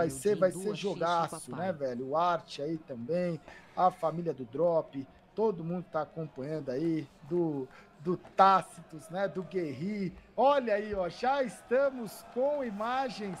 vai ser, vai ser jogaço, né, velho? O Arte aí também, a família do Drop, todo mundo tá acompanhando aí, do, do Tácitos, né, do Guerri. Olha aí, ó, já estamos com imagens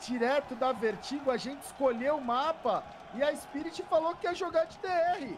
direto da Vertigo, a gente escolheu o mapa e a Spirit falou que ia jogar de DR.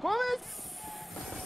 Começou!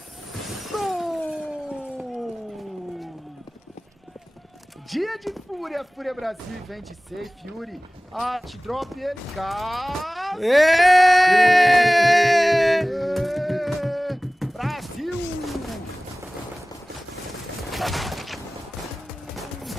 Dia de Fúria, Fúria Brasil, vem de safe, Yuri, art, drop, ele, cá. Brasil!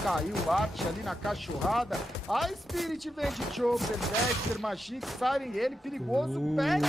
Caiu o arte ali na cachorrada. A Spirit vem de Chopper, Dexter, Magic, Siren, ele, perigoso, pega.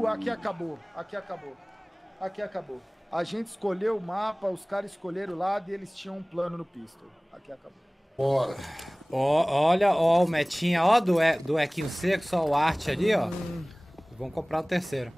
Uh, aqui acabou, aqui acabou, aqui acabou. A gente escolheu o mapa, os caras escolheram o lado e eles tinham um plano no pistol. Aqui acabou. Bora. Ó, olha, ó, o metinha, ó, do, e, do Equinho Seco, só o arte ali, ó. Hum. Vamos comprar o terceiro.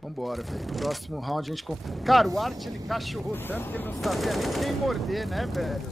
Vambora, velho. Próximo round a gente... Cara, o Art, ele cachorrou tanto que ele não sabia nem quem morder, né, velho?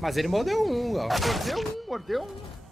Mas ele mordeu um, ó. Mordeu um, mordeu um.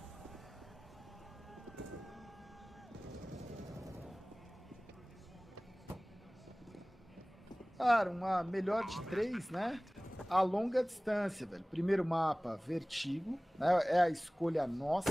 Cara, uma melhor de três, né? A longa distância, velho. Primeiro mapa, Vertigo, né? É a escolha nossa.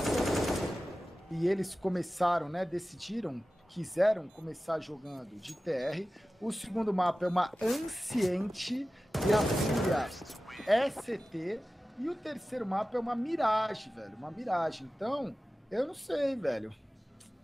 E eles começaram, né? Decidiram, quiseram começar jogando de TR. O segundo mapa é uma Anciente e a Fúria ST. E o terceiro mapa é uma Mirage, velho. Uma Mirage. Então, eu não sei, velho.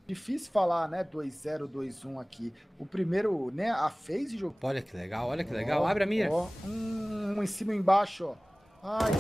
Difícil falar, né? 2-0, 2-1 aqui. O primeiro, né? A phase jogou. Olha que legal, olha que legal. Abre a mira. Ó, um, um em cima e embaixo, ó. Ai.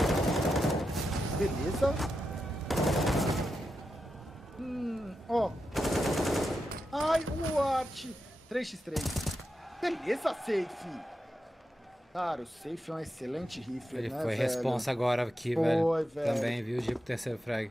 Beleza. Hum, ó. Ai, o art. 3x3. Beleza, safe. Cara, o safe é um excelente rifle, Ele né, foi velho? responsa agora aqui, Foi, velho. velho. Também, viu? Pro terceiro frag.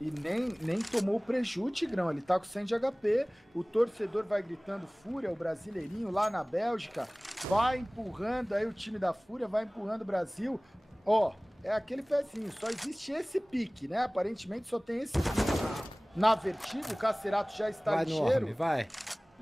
E nem, nem tomou prejuízo, Tigrão. Ele tá com 100 de HP. O torcedor vai gritando Fúria, o brasileirinho lá na Bélgica. Vai empurrando aí o time da Fúria, vai empurrando o Brasil. Ó, é aquele pezinho. Só existe esse pique, né? Aparentemente só tem esse pique. Na Vertigo, o Cacerato já está Vai, ligeiro. Norme, vai.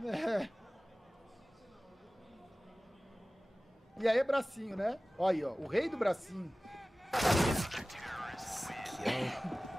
É. E aí é bracinho, né? Olha aí, ó. O rei do bracinho. É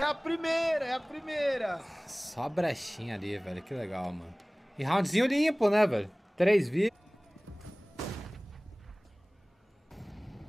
a primeira, é a primeira. Só a brechinha ali, velho. Que legal, mano. E roundzinho limpo, né, velho? Três vidas.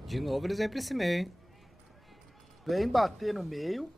De novo eles vêm pra esse meio, hein? Vem bater no meio.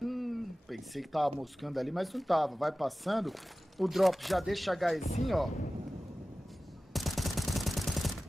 Hum, pensei que tava moscando ali, mas não tava. Vai passando. O drop já deixa HEzinho, ó.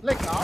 Legal.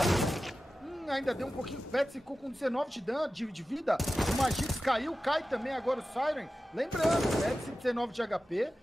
Ainda deu um pouquinho. Fett ficou com 19 de dano, de, de vida. O Magix caiu, cai também agora o Siren. Lembrando, Fett 19 de HP.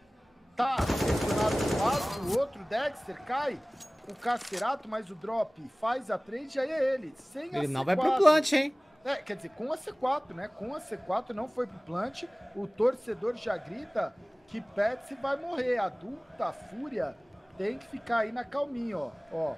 Tá pressionado um lado, o outro Dexter cai. O Cacerato, mas o drop faz a trade, aí é ele. Sem Ele não C4. vai pro plant, hein? É, quer dizer, com a C4, né? Com a C4 não foi pro plant. O torcedor já grita que Petsy vai morrer. Adulta, Fúria, tem que ficar aí na calminha, ó. Ó,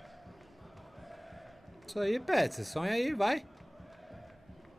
Isso aí, Pet. Você sonha aí, vai.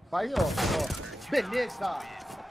vai, ó, ó. Beleza!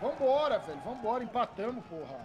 Vambora, velho. Vambora, empatamos, porra.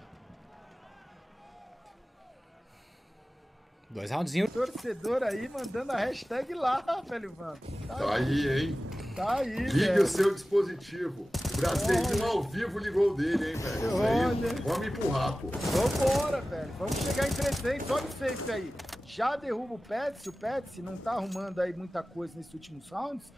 Dois roundzinhos. Torcedor aí mandando a hashtag lá, velho, mano. Tá, Tá aí, hein? tá aí, Liga velho. o seu dispositivo. O brasileirinho ao vivo ligou o dele, hein, velho? Isso aí, Olha. Vamos empurrar, pô. Vambora, velho. Vamos chegar em 300. Olha o safe aí. Já derruba o Petsy. O Petsy não tá arrumando aí muita coisa nesses últimos rounds.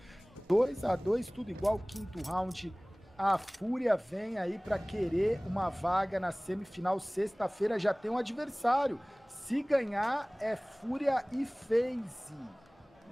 2 a 2 tudo igual. Quinto round. A Fúria vem aí pra querer uma vaga na semifinal. Sexta-feira já tem um adversário. Se ganhar, é Fúria e FaZe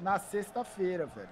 na sexta-feira, velho.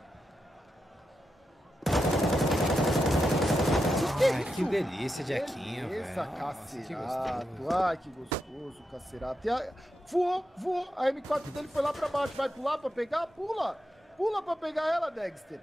Ai, que delícia, velho. Beleza, Nossa, que Cacerato. Ai, que gostoso, Cacerato. E a... Voou, voou. A M4 dele foi lá pra baixo. Vai pular pra pegar? Pula. Pula pra pegar ela, Dexter.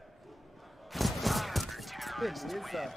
Beleza.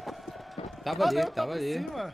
Tava Ah, ali, não, tava ali. cima.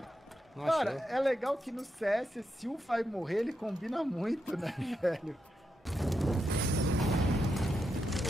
Não Cara, achou. é legal que no CS, se um vai morrer, ele combina muito, né, velho?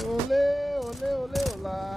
Olê, olê, olê, olá.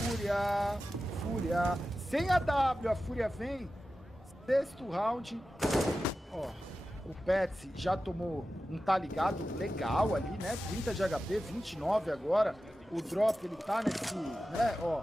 Fúria, fúria. Sem a W, a Fúria vem. Sexto round. Ó, o Petsy já tomou um tá ligado legal ali, né? 30 de HP, 29 agora. O drop, ele tá nesse, né? Ó.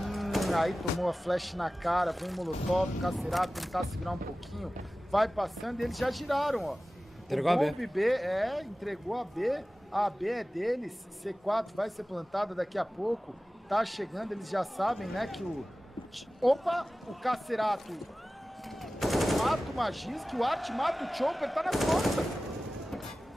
Hum, aí tomou a flash na cara, vem Molotov, Cacerato, tentar segurar um pouquinho. Vai passando e eles já giraram, ó. Entregou a B. B, é, entregou a B. A B é deles. C4 vai ser plantada daqui a pouco. Tá chegando, eles já sabem, né, que o... Opa, o Cacerato mata o Magisk, o Art mata o Chopper, tá nas costas.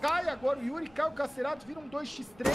Cai agora o Yuri, cai o Cacerato, vira um 2x3.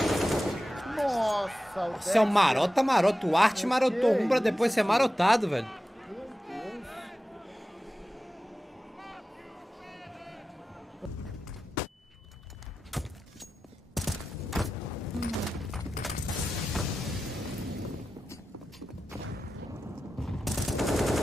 Nossa, o Você é um marota, marota. O Meu marotou que um pra depois isso, ser marotado, velho. Meu Deus.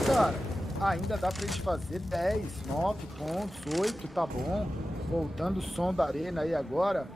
Cara, ainda dá pra gente fazer 10, 9 pontos, 8, tá bom. Voltando o som da arena aí agora.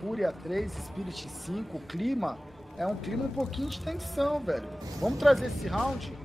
Fúria 3, Spirit 5, o clima é um clima um pouquinho de tensão, velho. Vamos trazer esse round.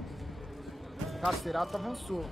Cacerato avançou.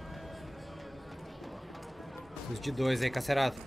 Os de dois aí, Cacerato.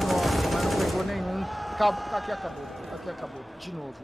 Nossa, mas não pegou nenhum. Acabou. Aqui acabou. Aqui acabou. De novo.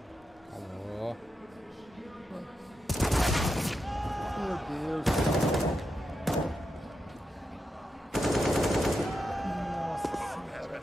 Alô. Meu Deus. Nossa senhora.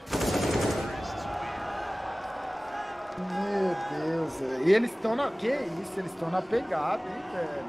Meu Deus, velho. E eles estão na. Que isso? Eles estão na pegada, hein, velho?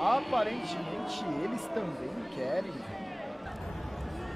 Aparentemente eles também querem.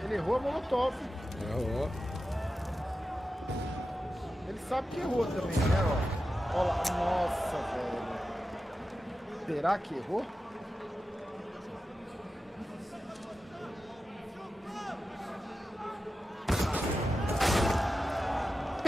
Ele errou a Molotov. Errou. Ele sabe que errou também, né? Ó. Olha lá. Nossa, velho. Será que errou?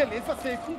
Beleza, safe.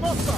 Nossa!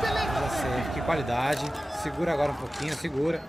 Beleza, Mas safe. assim, que qualidade. Segura agora um pouquinho, segura.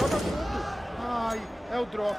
Joga tudo. Ai, é o drop.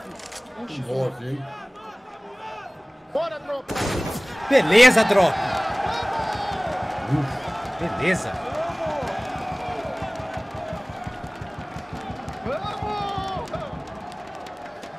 Um x 1 9, hein? Bora, drop. Beleza, drop. Beleza.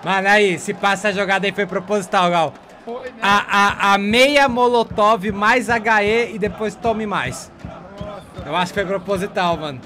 Mano, aí, se passa a jogada aí foi proposital, Gal. Foi, né? A, a, a meia molotov mais HE e depois tome mais. Nossa, Eu acho que foi proposital, mano.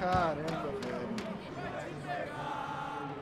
caramba, velho.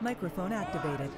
Microphone activated.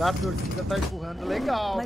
A torcida tá empurrando legal.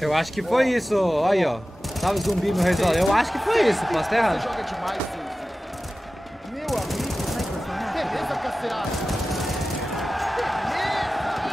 Eu acho que foi isso. Olha aí, ó. Tava o zumbi no resolve. Eu acho que foi isso, posso estar Você errado. joga demais. Meu amigo. Microphone activated. Beleza, Cacerato. Beleza.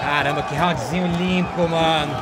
Caramba, que roundzinho limpo, mano.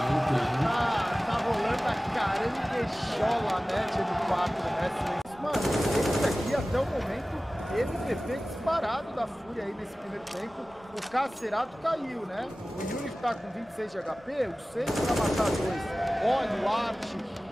Tá rolando a caranguejola, né, de 4, né, Silêncio? Mano, esse aqui até o momento, MVP disparado da Fúria aí nesse primeiro tempo. O Cacerato caiu, né? O Yuri tá com 26 de HP, o 6 pra matar dois. Olha o Art,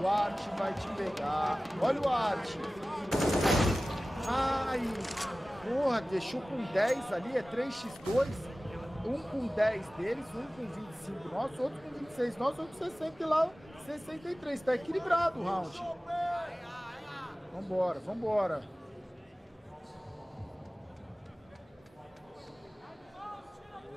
o Art vai te pegar. Olha o Art. Ai, porra, deixou com 10 ali, é 3x2. Um com 10 deles, um com 25 nosso, outro com 26 nosso, outro com 60 e lá 63. Tá equilibrado o round. Vambora, vambora.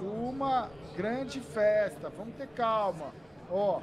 Uma grande festa. Vamos ter calma. Ó.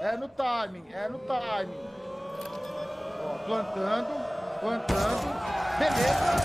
É no timing, é no timing. Ó, plantando, plantando. Beleza,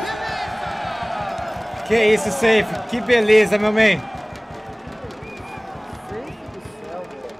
beleza! Que isso, safe. Que beleza, meu man. Gente do céu, velho.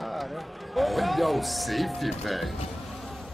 Caramba. Olha o safe, velho.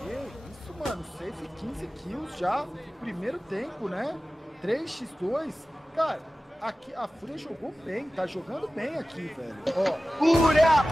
Que isso, mano. Safe 15 kills já. Primeiro tempo, né? 3x2. Cara, aqui a Fúria jogou bem. Tá jogando bem aqui, velho. Ó. Fúria!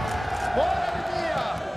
Bora, Liminha!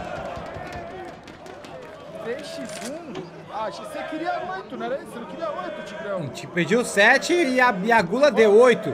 3x1. Ah, você queria 8, não era isso? Você não queria 8, Tigrão? A gente pediu 7 e a, e a gula deu 8.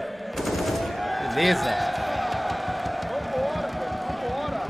Beleza. Vambora. Vambora.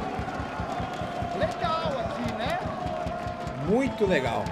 Legal aqui, né? Muito legal.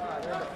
Caramba,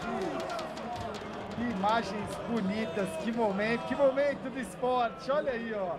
Que imagens bonitas, que momento, que momento do esporte. Olha aí, ó.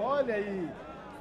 Olha aí.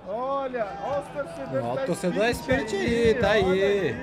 Olha, olha os torcedores Ó, da torcedor da Spirit aí, aí, tá aí. aí.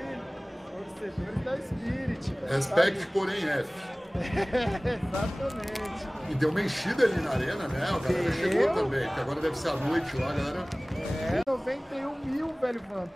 Torcedores da Spirit, velho. Respect, porém F. Exatamente. E deu uma enchida ali na arena, né? A galera Deu. chegou também, que agora deve ser a noite lá, galera. É, 91 mil, velho Vamp.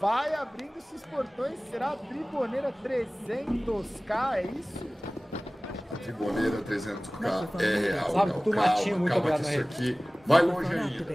Vai abrindo esses portões, será a Triboneira 300k, é isso? A Triboneira 300k é real. Sabe, do calma, Matinho, muito calma que obrigado, isso aqui vai longe ainda.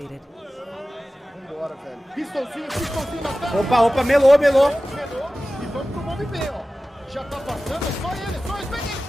Velho. Pistolzinho, pistolzinho tela. Opa, opa, melou, melou. Melou. E vamos pro bombe B, ó. Já tá passando, é só ele, só ele. Pega ele.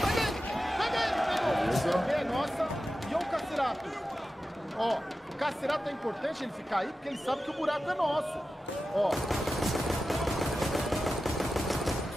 Pega ele. Pega ele. Pegou. É nossa. E o Cacerato. Ó, o Cacerato é importante ele ficar aí porque ele sabe que o buraco é nosso. Ó.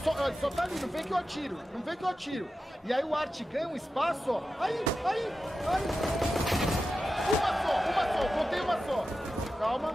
Só, só tá ali, não vem que eu atiro. Não vem que eu atiro. E aí o Art ganha um espaço, ó. Aí, aí, aí. Uma só, uma só. Contei uma só. Calma.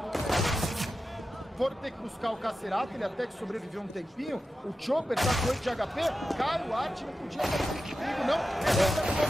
Foram ter que buscar o Cacerato, ele até que sobreviveu um tempinho. O Chopper tá com 8 de HP. Cai o Art, não podia fazer perigo, não.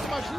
Magia.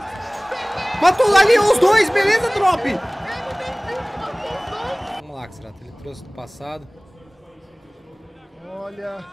Matou ali os dois, beleza, Drop? Vamos lá, Xerato, ele trouxe do passado. Olha.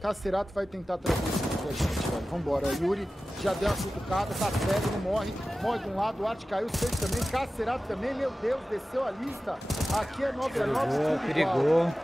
Cacerato vai tentar trazer isso pra gente, velho. Vambora. Yuri já deu uma cutucada, tá cego, não morre. Morre de um lado, o Arte caiu, seis também. Cacerato também, meu Deus, desceu a lista. Aqui é 9 a 9, Perigou, perigou.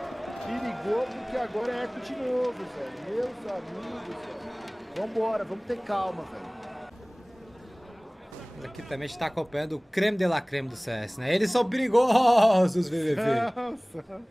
Perigou porque agora é eco de novo, velho. Meus amigos, velho. Vambora, vamos ter calma, velho. Aqui também a gente tá acompanhando o creme de la creme do CS, né? Eles são perigosos, VVV. Nossa.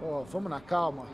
Ó, vamos na calma.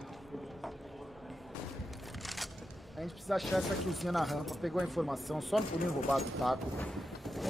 A gente precisa achar essa cruzinha na rampa. Pegou a informação, só no pulinho roubado o taco.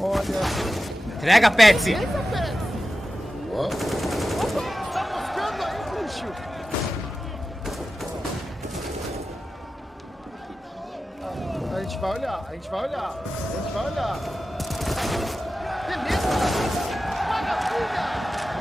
Olha. Entrega, Petsy! Eita, Pérez! Ó, Opa, tá moscando aí, bruxo! A gente vai olhar, a gente vai olhar, a gente vai olhar. Beleza! Maravilha!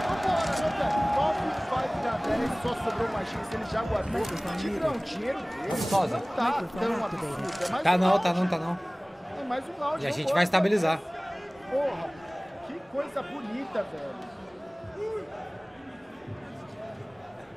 Vambora, meu velho. 9 5 na 10, só sobrou magia, ele já guardou. Tigrão, dinheiro dele Gostosa. não tá tão absurdo. É Tá um não, tá não, tá não. É mais um round. E a gente vambora, vai estabilizar. Porra, que coisa bonita, velho.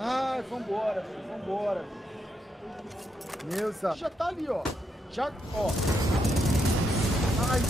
Ai, vambora, velho, vambora. Neuza. Já tá ali, ó. Já, ó. Ai.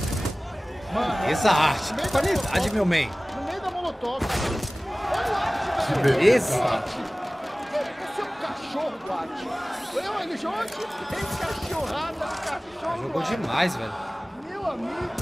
Mano. Essa arte, qualidade, meu man. No meio da molotov. Olha o arte, velho. beleza. Cachorro, Arte. Eu, ele joga cachorrada no cachorro. Jogou demais, velho. Meu amigo,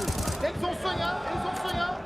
eles vão sonhar, eles vão sonhar.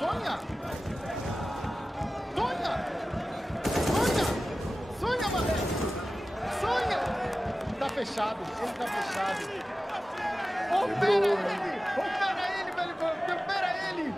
Sonha! Sonha! Sonha! Sonha! Sonha! Tá fechado, ele tá fechado. Opera ele! Opera ele, velho! Opera ele!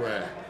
ué.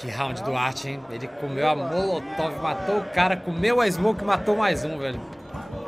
Que round do Art, hein? Ele comeu a Molotov, matou o cara, comeu a Smoke e matou mais um, velho.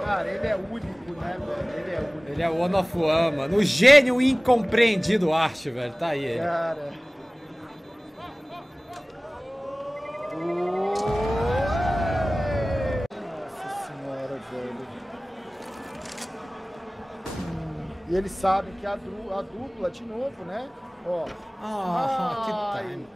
Cara, ele é único, né, velho? Ele é único. Ele é o One of One, mano. O gênio incompreendido Art, velho. Tá aí ele. Cara. Nossa senhora, velho. E ele sabe que a, dupla, de novo, né? Ó. Ah, que time.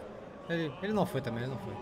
Ele, ele não foi também, ele não foi.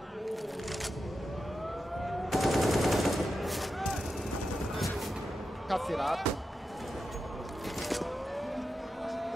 Cacerato.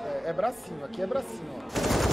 É, é bracinho, aqui é bracinho, ó.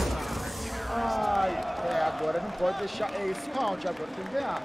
Ai, é, agora não pode deixar. É esse o round, agora tem que ganhar.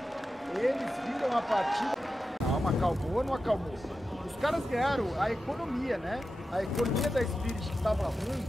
Eles viram a partida. Calma, acalmou ou não acalmou? Os caras ganharam a economia, né? A economia da Spirit que estava ruim,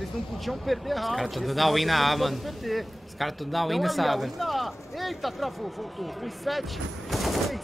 eles não podiam perder round. caras tão Esse dando a round win na A, mano. Perder. Os caras tudo dá win Então, nessa aí, a na A. Eita, travou, voltou. Um 7, 6.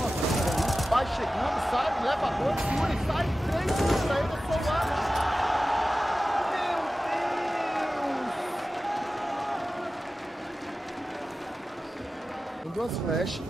Nossa, vai chegando, sai, leva dois, Yuri, sai, três, pra ele, eu sou Deus! Tem duas flash.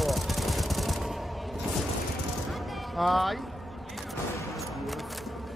Ó. Ai.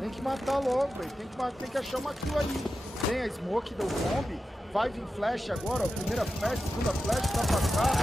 Tem que matar logo, velho. Tem que, tem que achar uma kill ali. Tem a smoke do bomb. Vai vir flash agora, ó. Primeira flash, segunda flash, tá passada.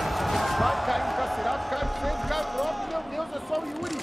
Vai cair um cacerado, cai o centro, cai drop. Meu Deus, é só o Yuri.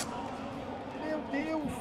Meu Deus.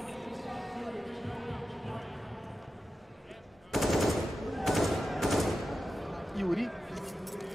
Yuri,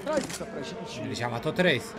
traz isso pra gente. Ele já matou três.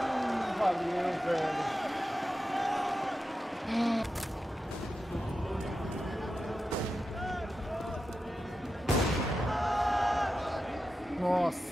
Hum, valeu, velho.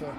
Nossa.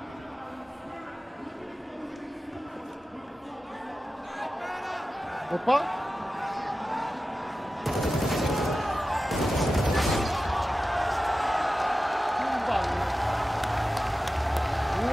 Opa!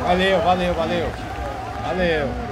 Valeu, valeu, valeu. Valeu.